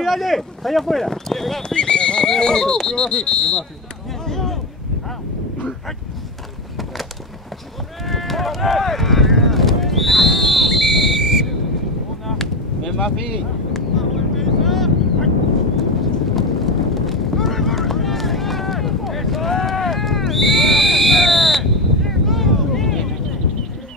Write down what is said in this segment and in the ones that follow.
Mafi, dale! ¡Allá afuera! ¡Ven, Mafi!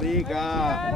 Rica.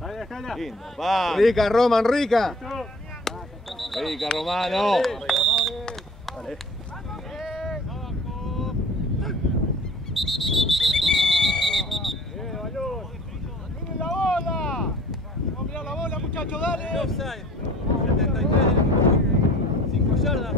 Dale, dejala. Lindo. Va. Rica, Roman, rica. Rica, Romano. ¡Miren la bola! Vamos a mirar la bola, muchachos, dale. 73 del equipo. 5 yardas.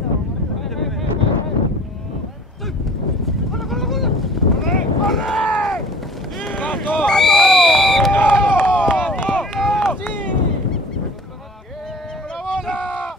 ¡La bola!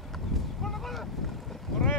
¡Corre!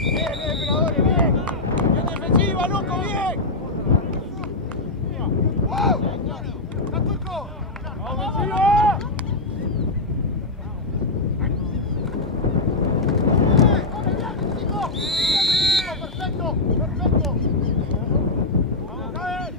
¡Bien, bien, emperadores, bien! ¡Bien defensiva, loco, bien! ¡Vamos, arriba! ¡Perfecto! ¡Perfecto! ¡Vamos, caen!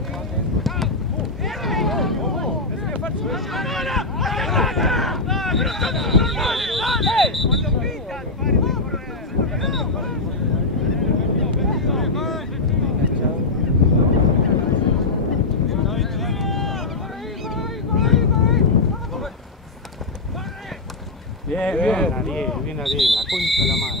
Bien, bien, Ariel, bien, Ariel, la concha de la madre.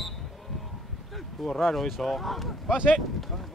Estuvo raro eso. ¡Pase!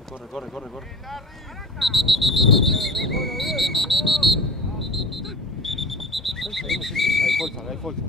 Corre, corre, corre, corre. Hay bolsa.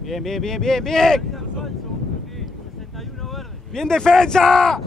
Bien, bien, bien, bien, bien. 61 verde. ¡Bien defensa!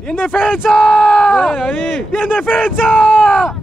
¡Bien defensa! Bien ahí. ¡Bien defensa!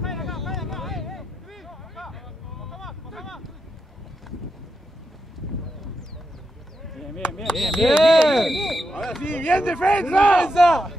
Bien, bien, bien, bien, bien, Bien. bien. Sí, bien defensa.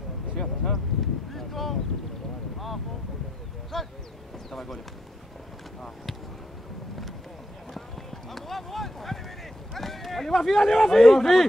Estaba el gol. Dale, Bafi, dale, Bafi. Dale, Bafi.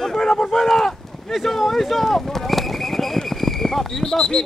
Por fuera, por fuera. Eso, eso. Bafi, bien, Bafi.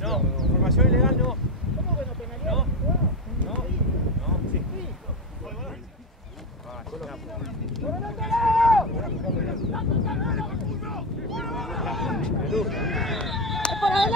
No, formación ilegal no. ¿Cómo que no penalidad? No, no, no, sí.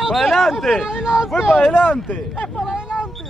¡Para adelante! ¡Fue para adelante! ¡Es para adelante!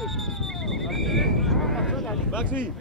Maxi.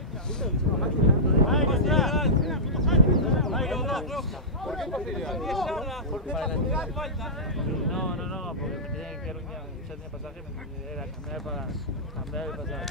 No, no, no, porque me tenía que quedar un día, ya tenía pasaje, me era cambiar para cambiar el pasaje.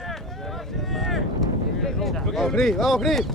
Vamos, Cris, vamos, Cris.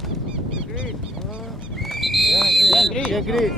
Bien, Cris. Bien, Cris.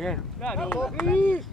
Bien. Claro. Cris.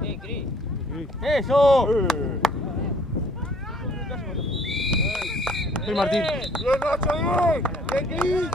Bien, Cris. ¡Eso! Soy Martín. Bien, Nacho, bien. Bien, Cris.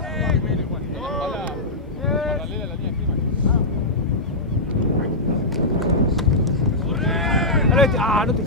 Dale, Ah, no te.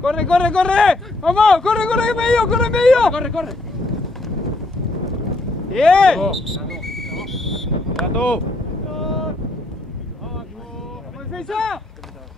¡Corre, corre, corre! ¡Vamos! ¡Corre, corre en medio! ¡Corre en medio! ¡Corre, corre! ¡Bien! Gato. ¡Vamos, defensa!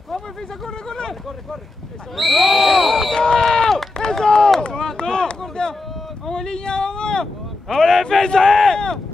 ¡Vamos, defensa! ¡Corre, corre! ¡Corre, corre! ¡Eso! ¡Eso, gato! ¡Corta! ¡Vamos, línea, vamos! ¡Vamos la defensa, eh!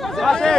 ¡Pase!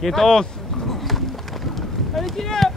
¡Quietos! ¡A la esquina!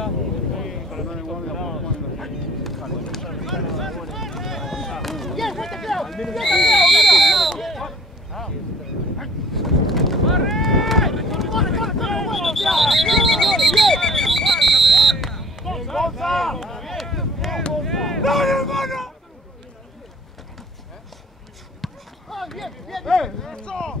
¡Eso!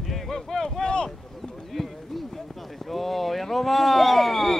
¡Bien, Roma!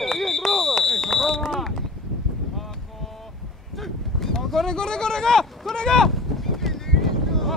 ¡Vamos, corre, corre, corre acá! ¡Corre acá!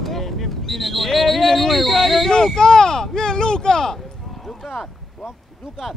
Bien, bien, viene nuevo. ¡Bien, bien, ¡Bien, bien! Luca! ¡Bien, Luca! Lucas, Juan- Lucas,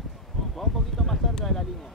va un poquito más cerca de la línea.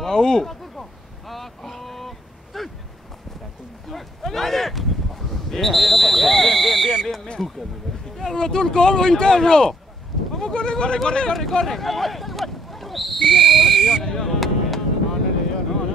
¡Guau! Bien, bien, bien, bien, bien, bien. ¡Interno, Turco! ¡Algo interno! ¡Vamos, corre, corre, corre! corre, corre.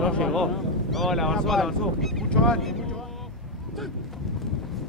No llegó. No, la avanzó, la avanzó. Mucho ánimo, mucho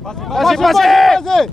¡Pase, pase!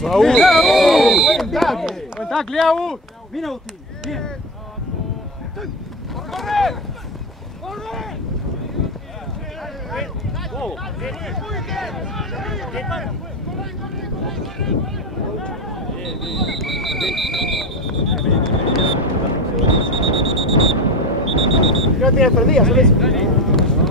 ¡Guau! Buen tackle. ¡Buen tackle, Abu! Mira, Agustín. Bien. Ya tienes perdida, ¿sabes?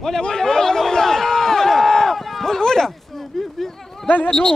¡Bola, bola, bola, bola! ¡Bola, bola! bola! Dale, dale, no.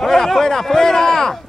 ¡Fuera, fuera, fuera!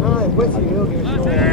No, después sí veo que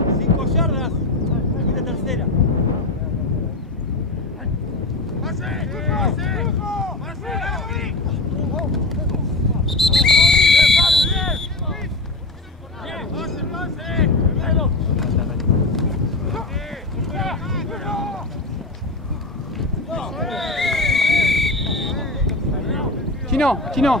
Chino, chino.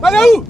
¡Vale, U!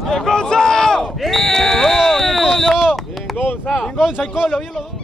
¡Bien, Gonza! ¡Bien, Gonza! ¡Bien, Gonza! ¡Bien, Gonza y Colo! ¡Bien los dos!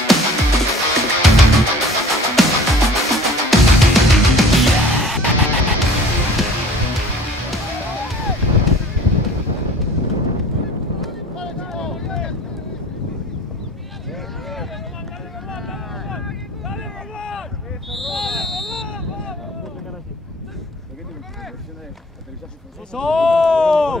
¡Eso!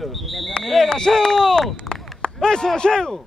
¡Venga, llego! ¡Eso, llego!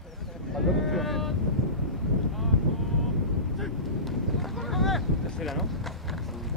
Tercera, ¿no?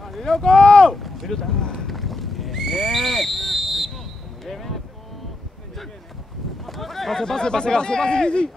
¡Dale, loco! ¡Pelota! Pase, pase, pase, pase, pase, sí, sí.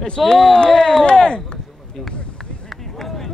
¡Eso! ¡Bien,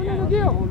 bien! bien.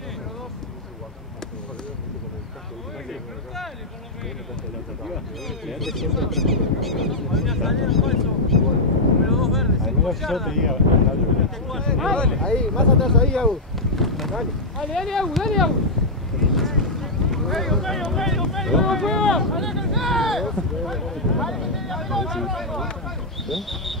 Sim.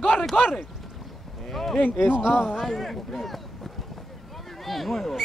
corre, corre, corre. Bien, es, no. Ah, nuevo.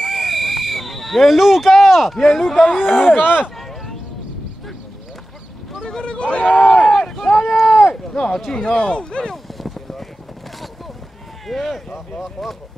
Bien, Luca. Bien, Luca, ah, bien. Lucas. Corre, corre, corre. ¡Dale! No, chino. Abajo, abajo.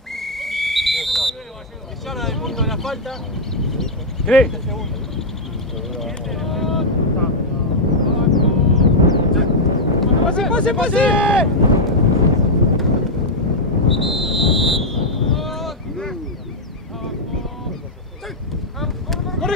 Pase, pase, pase.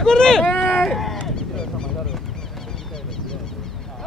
¡Corre, corre!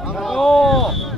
¡Vamos!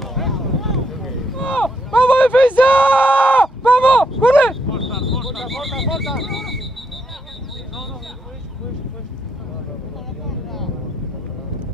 ¡Vamos, defensa! ¡Vamos! ¡Corre!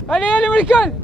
¡Dale, dale, Mariscal! ¡Eso,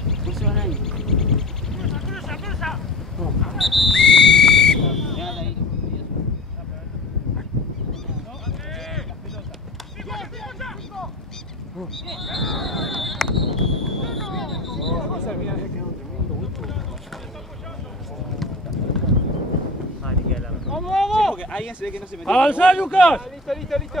Lucas! Listo, listo, listo.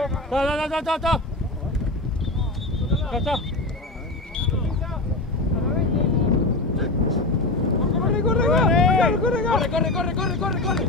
¡Corre, corre, corre! ¡Corre, corre, corre, corre, corre, corre, corre!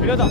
¡Pelota!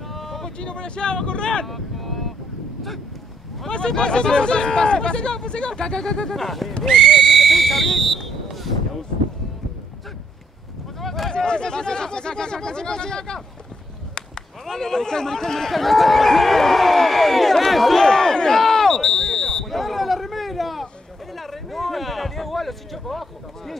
¡Vamos, chino, para allá! ¡Va a correr! ¡Pase, pase, pase! ¡Pase, pase acá, pase acá! ¡Acá, acá, acá, acá! ¡Bien, bien, bien, bien! ¡Pase, pase, pase, pase, pase, pase, pase, acá! ¡Mariscal, mariscal, mariscal, mariscal! La remera!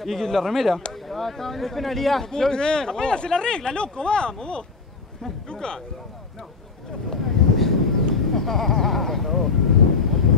¿Y la remera? Es penalidad. Apenas se la regla, loco, vamos vos. ¡Lucas!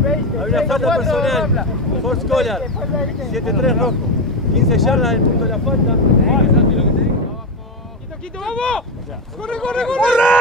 Hay una falta personal. Force Collar. 7-3 rojo. 15 yardas del punto de la falta. ¡Quito, quito, vamos! ¡Corre, corre, corre!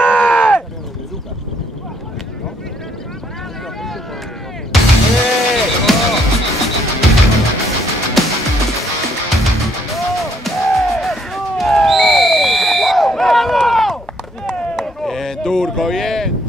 Bien, Turco, bien.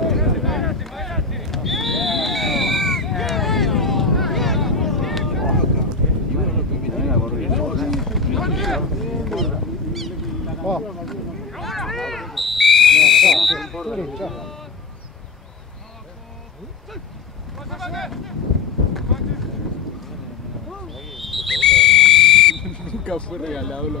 Nunca fue regalado lo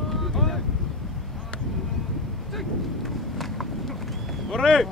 ¡Corre!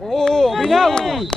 ¡Oh! ¡Vinagre!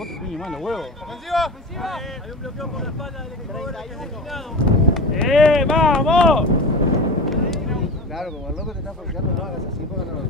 Otro piño malo, huevo. Hay un bloqueo por la espalda del equipo ahora. ¡Eh! ¡Vamos! Claro, como el loco te está forzando, no hagas así porque no lo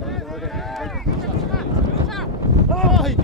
¡Ay!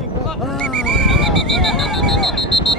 Nunca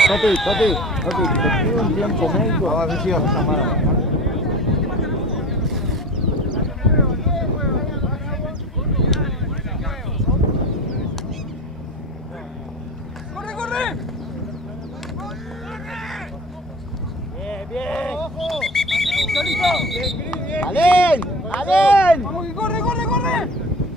Está bien, está bien, está bien.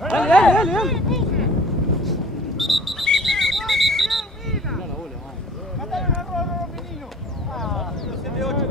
Dale, dale, dale, dale. 7, 8,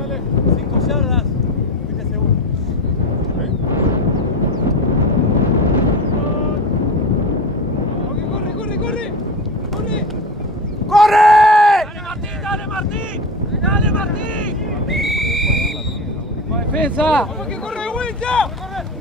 5 yardas, fuiste segundo. Vamos que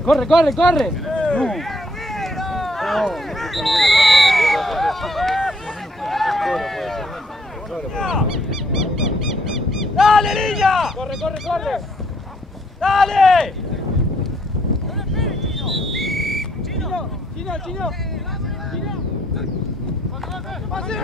corre, corre, corre. ¡Dale, Lilla! Corre, corre, corre. ¡Dale! Chino, chino, chino. Chino. ¡Pase!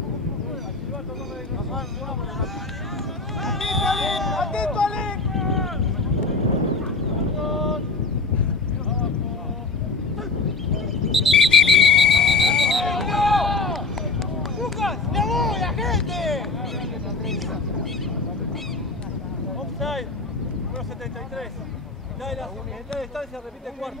Cuarto.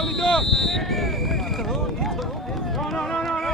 No, no, no, no, no.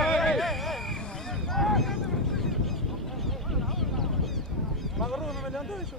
Me agarró, no me levantó eso.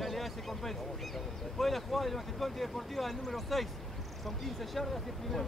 Realidad se compensa. Después de la jugada del basquetbol deportiva del número 6. Son 15 yardas y el primero.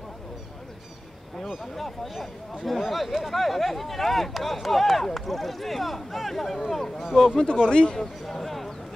¿Cuánto corrí?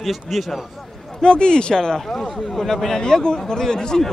10 yardas. No, ¿qué 10 yardas? Con la penalidad co- corrí 25.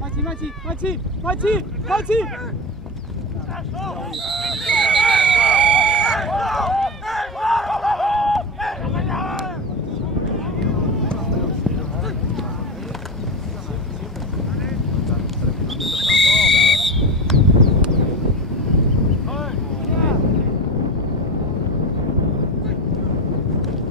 Machi, machi, machi, machi, machi.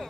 Dos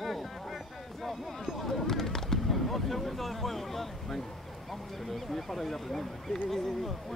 segundos de juego. Pero sí es para ir aprendiendo.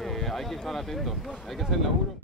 Eh, hay que estar atentos, hay que hacer laburo.